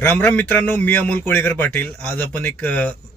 राम राम मित्रांनो मी अमोल कोळेकर पाटील. आज आपण एक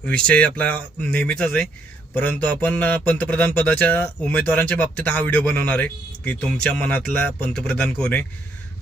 विषय आपला नेहमीचाच आहे. परंतु आपण पंतप्रधान पदाच्या उमेदवारांच्या बाबतीत हा व्हिडिओ बनवणार आहे की तुमच्या मनातला पंतप्रधान कोण आहे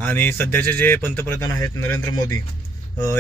आणि सध्याचे जे पंतप्रधान आहेत नरेंद्र मोदी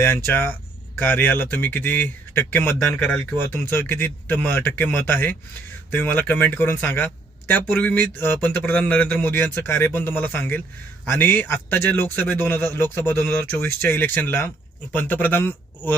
यांच्या कार्याला तुम्ही किती टक्के मतदान कराल किंवा तुमचं किती ट- म- टक्के मत आहे तुम्ही मला कमेंट करून सांगा. त्यापूर्वी मी पंतप्रधान नरेंद्र मोदी यांचं कार्य पण तुम्हाला सांगेल. आणि आत्ताच्या लोकसभे दोन हजार लोकसभा दोन हजार चोवीसच्या इलेक्शनला पंतप्रधान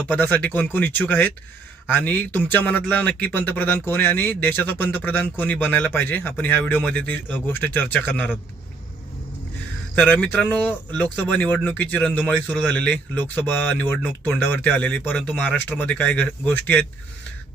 पदासाठी कोण कोण इच्छुक आहेत? आणि तुमच्या मनातला नक्की पंतप्रधान कोण आहे आणि देशाचा पंतप्रधान कोणी बनायला पाहिजे? आपण ह्या व्हिडिओमध्ये ती गोष्ट चर्चा करणार आहोत. तर मित्रांनो लोकसभा निवडणुकीची रणधुमाळी सुरू झालेली आहे. लोकसभा निवडणूक तोंडावरती आलेली परंतु महाराष्ट्रामध्ये काही घ- गोष्टी आहेत.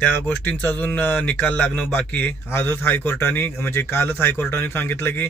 त्या गोष्टींचा अजून निकाल लागणं बाकी आहे. आजच हायकोर्टाने म्हणजे कालच हायकोर्टाने सांगितलं की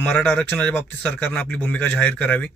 मराठा आरक्षणाच्या बाबतीत सरकारनं आपली भूमिका जाहीर करावी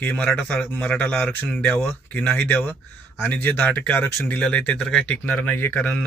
की मराठा सर- मराठाला आरक्षण द्यावं की नाही द्यावं. आणि जे दहा टक्के आरक्षण दिलेलं आहे ते तर काही टिकणार नाही आहे कारण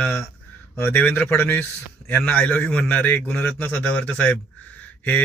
देवेंद्र फडणवीस यांना आय लव्ह यू म्हणणारे गुणरत्न सदावर्ते साहेब हे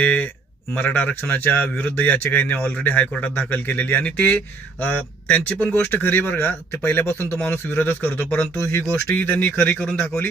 मराठा आरक्षणाच्या विरुद्ध याचिकांनी ऑलरेडी हायकोर्टात दाखल केलेली आणि ते त्यांची पण गोष्ट खरी बरं का. ते पहिल्यापासून तो माणूस विरोधच करतो परंतु ही गोष्टही त्यांनी खरी करून दाखवली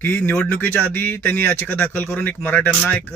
की निवडणुकीच्या आधी त्यांनी याचिका दाखल करून एक मराठ्यांना एक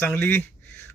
चांगली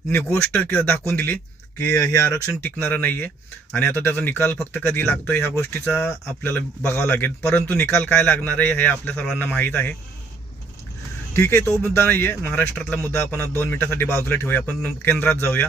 नि- गोष्ट क- दाखवून दिली की हे आरक्षण टिकणारं नाही आहे आणि आता त्याचा निकाल फक्त कधी लागतो ह्या गोष्टीचा आपल्याला बघावं लागेल. परंतु निकाल काय लागणार आहे हे आपल्या सर्वांना माहीत आहे. ठीक आहे तो मुद्दा नाहीये. महाराष्ट्रातला मुद्दा आपण दोन मिनिटासाठी बाजूला ठेवूया. आपण केंद्रात जाऊया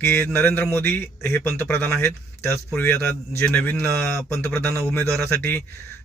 की नरेंद्र मोदी हे पंतप्रधान आहेत. त्याचपूर्वी आता जे नवीन पंतप्रधान उमेदवारासाठी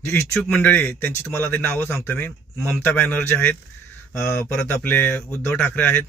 जे इच्छुक मंडळी आहे त्यांची तुम्हाला ते नावं सांगतो मी. ममता बॅनर्जी आहेत. परत आपले उद्धव ठाकरे आहेत.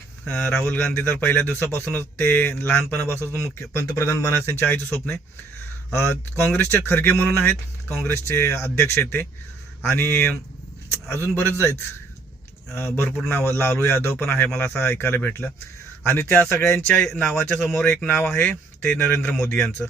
राहुल गांधी तर पहिल्या दिवसापासूनच ते लहानपणापासून मुख्य पंतप्रधान बनायचं त्यांच्या आईचं स्वप्न आहे. काँग्रेसचे खरगे म्हणून आहेत. काँग्रेसचे अध्यक्ष आहेत ते. आणि अजून बरेच आहेत. भरपूर नाव लालू यादव पण आहे मला असं ऐकायला भेटलं. आणि त्या सगळ्यांच्या नावाच्या समोर एक नाव आहे ते नरेंद्र मोदी यांचं.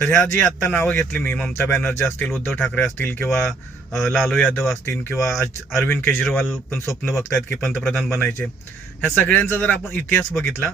तर ह्या जी आत्ता नावं घेतली मी ममता बॅनर्जी असतील उद्धव ठाकरे असतील किंवा लालू यादव असतील किंवा आज अरविंद केजरीवाल पण स्वप्न बघतायत की पंतप्रधान बनायचे. ह्या सगळ्यांचा जर आपण इतिहास बघितला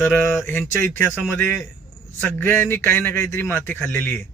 तर ह्यांच्या इतिहासामध्ये सगळ्यांनी काही ना काहीतरी माती खाल्लेली आहे.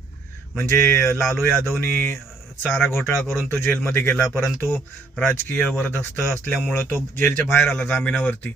म्हणजे लालू यादवनी चारा घोटाळा करून तो जेलमध्ये गेला परंतु राजकीय वरदस्त असल्यामुळं तो जेलच्या बाहेर आला जामिनावरती.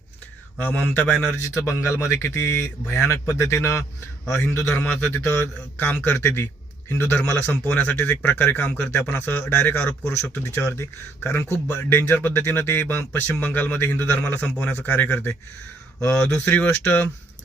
ममता बॅनर्जीचं बंगालमध्ये किती भयानक पद्धतीनं हिंदू धर्माचं तिथं काम करते ती. हिंदू धर्माला संपवण्यासाठीच एक प्रकारे काम करते. आपण असं डायरेक्ट आरोप करू शकतो तिच्यावरती. कारण खूप डेंजर पद्धतीनं ती ब- पश्चिम बंगालमध्ये हिंदू धर्माला संपवण्याचं कार्य करते. दुसरी गोष्ट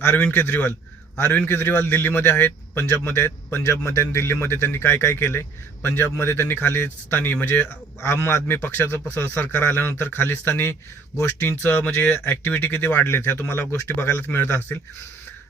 अरविंद केजरीवाल. अरविंद केजरीवाल दिल्लीमध्ये आहेत पंजाबमध्ये आहेत. पंजाबमध्ये आणि दिल्लीमध्ये त्यांनी काय काय केले पंजाबमध्ये त्यांनी खालिस्तानी म्हणजे आम आदमी पक्षाचं स- सरकार आल्यानंतर खालिस्तानी गोष्टींचं म्हणजे ॲक्टिव्हिटी किती वाढलेत ह्या तुम्हाला गोष्टी बघायलाच मिळत असतील.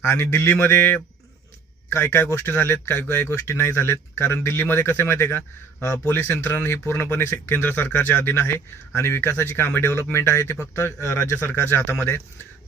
आणि दिल्लीमध्ये काय काय गोष्टी झालेत काय काय गोष्टी नाही झालेत. कारण दिल्लीमध्ये कसं आहे माहिती आहे का पोलीस यंत्रणा ही पूर्णपणे केंद्र सरकारच्या अधीन आहे आणि विकासाची कामे डेव्हलपमेंट आहे ती फक्त राज्य सरकारच्या हातामध्ये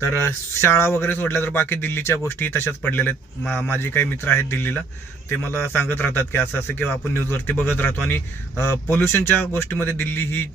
तर शाळा वगैरे सोडल्या तर बाकी दिल्लीच्या गोष्टी तशाच पडलेल्या आहेत. मा माझे काही मित्र आहेत दिल्लीला. ते मला सांगत राहतात की असं असं किंवा आपण न्यूजवरती बघत राहतो आणि पोल्युशनच्या गोष्टीमध्ये दिल्ली ही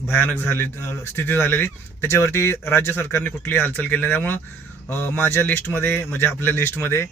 भयानक झाली स्थिती झालेली. त्याच्यावरती राज्य सरकारने कुठलीही हालचाल केली नाही. त्यामुळं माझ्या लिस्टमध्ये म्हणजे आपल्या लिस्टमध्ये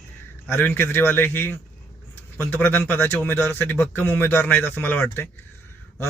अरविंद केजरीवाल ही पंतप्रधान पदाच्या उमेदवारासाठी भक्कम उमेदवार नाहीत असं मला वाटतंय.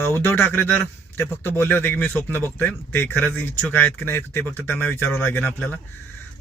उद्धव ठाकरे तर ते फक्त बोलले होते की मी स्वप्न बघतोय. ते खरंच इच्छुक आहेत की नाही ते फक्त त्यांना विचारावं लागेल आपल्याला.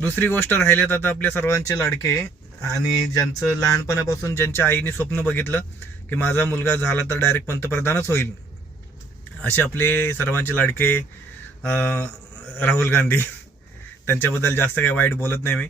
दुसरी गोष्ट राहिल्यात आता आपल्या सर्वांचे लाडके आणि ज्यांचं लहानपणापासून ज्यांच्या आईने स्वप्न बघितलं की माझा मुलगा झाला तर डायरेक्ट पंतप्रधानच होईल. असे आपले सर्वांचे लाडके राहुल गांधी. त्यांच्याबद्दल जास्त काही वाईट बोलत नाही मी.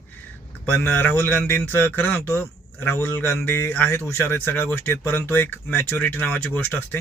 पण राहुल गांधींचं खरं सांगतो राहुल गांधी आहेत हुशार आहेत सगळ्या गोष्टी आहेत परंतु एक मॅच्युरिटी नावाची गोष्ट असते.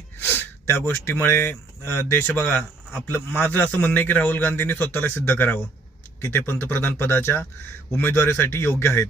त्या गोष्टीमुळे देश बघा आपलं माझं असं म्हणणं आहे की राहुल गांधींनी स्वतःला सिद्ध करावं की ते पंतप्रधान पदाच्या उमेदवारीसाठी योग्य आहेत.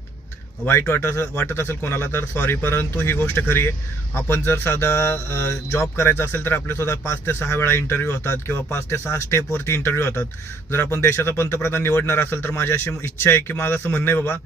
वाईट वाटत वाटत असेल कोणाला तर सॉरी परंतु ही गोष्ट खरी आहे. आपण जर साधा जॉब करायचा असेल तर आपले पाच ते सहा वेळा इंटरव्ह्यू होतात किंवा पाच ते सहा स्टेपवरती इंटरव्ह्यू होतात. जर आपण देशाचा पंतप्रधान निवडणार असेल तर माझी अशी इच्छा आहे की माझं असं म्हणणं आहे बाबा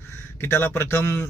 की त्याला प्रथम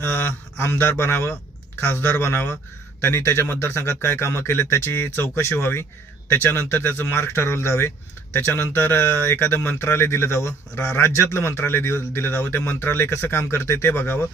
आमदार बनावं खासदार बनावं त्यांनी त्याच्या मतदारसंघात काय कामं केले त्याची चौकशी व्हावी. त्याच्यानंतर त्याचं मार्क ठरवलं जावे. त्याच्यानंतर एखादं मंत्रालय दिलं जावं. रा राज्यातलं मंत्रालय दिलं दिलं जावं. ते मंत्रालय कसं काम करते ते बघावं.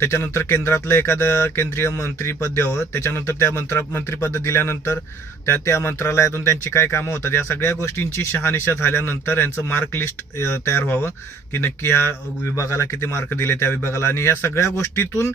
त्याच्यानंतर केंद्रातलं एखादं केंद्रीय मंत्रीपद द्यावं. त्याच्यानंतर त्या मंत्रा मंत्रीपद दिल्यानंतर त्या त्या मंत्रालयातून त्यांची काय कामं होतात या सगळ्या गोष्टींची शहानिशा झाल्यानंतर यांचं मार्क लिस्ट तयार व्हावं की नक्की ह्या विभागाला किती मार्क दिले त्या विभागाला. आणि ह्या सगळ्या गोष्टीतून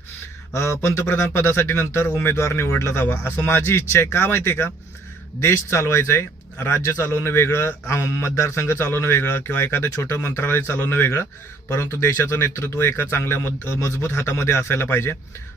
पंतप्रधान पदासाठी नंतर उमेदवार निवडला जावा. असं माझी इच्छा आहे. का माहिती आहे का? देश चालवायचा आहे. राज्य चालवणं वेगळं मतदारसंघ चालवणं वेगळं किंवा एखादं छोटं मंत्रालय चालवणं वेगळं परंतु देशाचं नेतृत्व एका चांगल्या मज- मजबूत हातामध्ये असायला पाहिजे.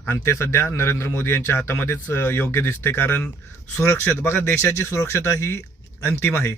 आणि ते सध्या नरेंद्र मोदी यांच्या हातामध्येच योग्य दिसते. कारण सुरक्षित बघा देशाची सुरक्षता ही अंतिम आहे.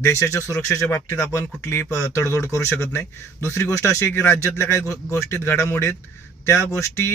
देशाच्या सुरक्षेच्या बाबतीत आपण कुठलीही प- तडजोड करू शकत नाही. दुसरी गोष्ट अशी आहे की राज्यातल्या काही गो- गोष्टीत घडामोडीत त्या गोष्टी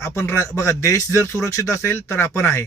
आपण रा- बघा देश जर सुरक्षित असेल तर आपण आहे.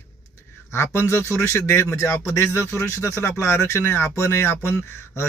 आपण जर सुरक्षित देश म्हणजे आपण देश जर सुरक्षित असेल आपलं आरक्षण आहे आपण आहे आपण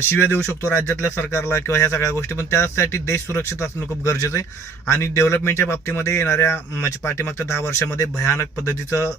शिव्या देऊ शकतो राज्यातल्या सरकारला किंवा ह्या सगळ्या गोष्टी पण त्यासाठी देश सुरक्षित असणं खूप गरजेचं आहे. आणि डेव्हलपमेंटच्या बाबतीमध्ये येणाऱ्या म्हणजे पाठीमागच्या दहा वर्षामध्ये भयानक पद्धतीचं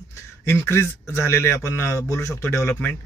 इन्क्रीज आहे आपण बोलू शकतो डेव्हलपमेंट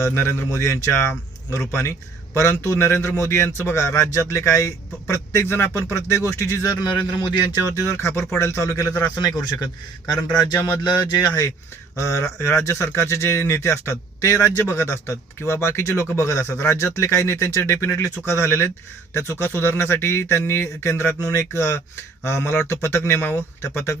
नरेंद्र मोदी यांच्या रूपाने. परंतु नरेंद्र मोदी यांचं बघा राज्यातले काय प्रत्येक जण आपण प्रत्येक गोष्टीची जर नरेंद्र मोदी यांच्यावरती जर खापर फोडायला चालू केलं तर असं नाही करू शकत. कारण राज्यामधलं जे आहे राज्य सरकारचे जे नेते असतात ते राज्य बघत असतात किंवा बाकीचे लोक बघत असतात. राज्यातले काही नेत्यांच्या डेफिनेटली चुका झालेल्या आहेत. त्या चुका सुधारण्यासाठी त्यांनी केंद्रातून एक मला वाटतं पथक नेमावं. त्या पथक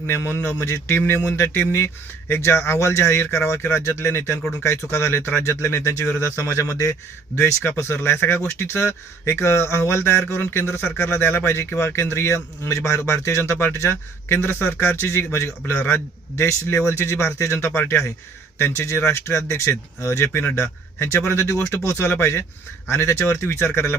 नेमून म्हणजे टीम नेमून त्या टीमनी एक जा अहवाल जाहीर करावा की राज्यातल्या नेत्यांकडून काही चुका झाल्या आहेत राज्यातल्या नेत्यांच्या विरोधात समाजामध्ये द्वेष का पसरला? या सगळ्या गोष्टीचं एक अहवाल तयार करून केंद्र सरकारला द्यायला पाहिजे किंवा केंद्रीय म्हणजे भार- भारतीय जनता पार्टीच्या केंद्र सरकारची जी म्हणजे आपलं राज देश लेवलची जी भारतीय जनता पार्टी आहे. त्यांचे जे राष्ट्रीय अध्यक्ष आहेत जे पी नड्डा ह्यांच्यापर्यंत ती गोष्ट पोहोचवायला पाहिजे आणि त्याच्यावरती विचार करायला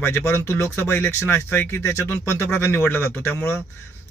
पाहिजे. परंतु लोकसभा इलेक्शन असं आहे की त्याच्यातून पंतप्रधान निवडला जातो. त्यामुळं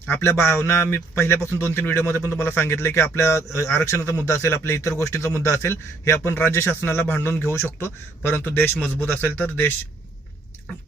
आपल्या भावना मी पहिल्यापासून दोन तीन व्हिडिओमध्ये पण तुम्हाला सांगितलं की आपल्या आरक्षणाचा मुद्दा असेल आपल्या इतर गोष्टींचा मुद्दा असेल हे आपण राज्य शासनाला भांडून घेऊ शकतो. परंतु देश मजबूत असेल तर देश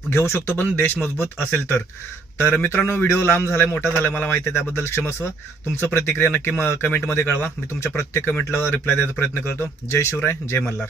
घेऊ शकतो पण देश मजबूत असेल तर. तर मित्रांनो व्हिडिओ लांब झालाय मोठा झालाय मला माहिती आहे त्याबद्दल क्षमस्व. तुमचं प्रतिक्रिया नक्की म- कमेंटमध्ये कळवा. मी तुमच्या प्रत्येक कमेंटला रिप्लाय द्यायचा प्रयत्न करतो. जय शिवराय जय मल्हार.